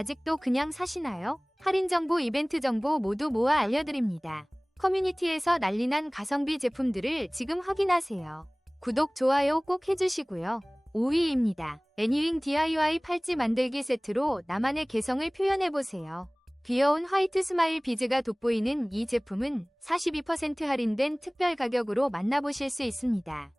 아직도 그냥 사시나요? 할인 정보, 이벤트 정보 모두 모아 알려드립니다. 커뮤니티에서 난리난 가성비 제품들을 지금 확인하세요. 구독, 좋아요 꼭 해주시고요. 5위입니다. 애니윙 DIY 팔찌 만들기 세트로 나만의 개성을 표현해보세요. 귀여운 화이트 스마일 비즈가 돋보이는 이 제품은 42% 할인된 특별 가격으로 만나보실 수 있습니다.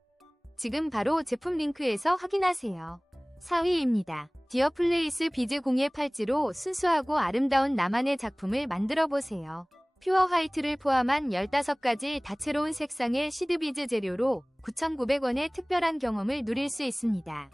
지금 바로 제품 링크에서 확인하세요. 4위입니다. 디어플레이스 비즈 공예 팔찌로 순수하고 아름다운 나만의 작품을 만들어 보세요. 퓨어 화이트를 포함한 15가지 다채로운 색상의 시드비즈 재료로 9,900원의 특별한 경험을 누릴 수 있습니다.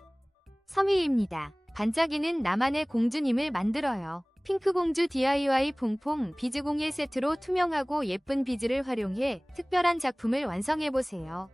3위입니다. 반짝이는 나만의 공주님을 만들어요. 핑크공주 DIY 퐁퐁 비즈 공예 세트로 투명하고 예쁜 비즈를 활용해 특별한 작품을 완성해보세요.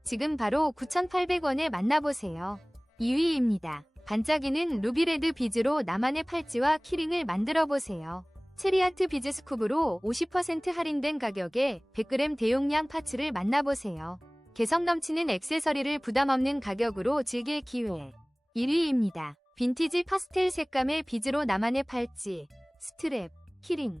지금 바로 9,800원에 만나보세요. 2위입니다. 반짝이는 루비레드 비즈로 나만의 팔찌와 키링을 만들어 보세요. 체리아트 비즈 스쿱으로 50% 할인된 가격에 100g 대용량 파츠를 만나보세요. 개성 넘치는 액세서리를 부담 없는 가격으로 즐길 기회. 1위입니다. 빈티지 파스텔 색감의 비즈로 나만의 팔찌, 스트랩, 키링,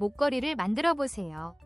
목걸이를 만들어 보세요.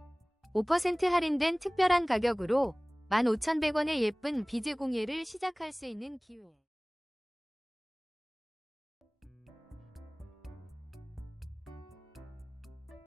5% 할인된 특별한 가격으로 15,100원의 예쁜 비즈 공예를 시작할 수 있는 기회.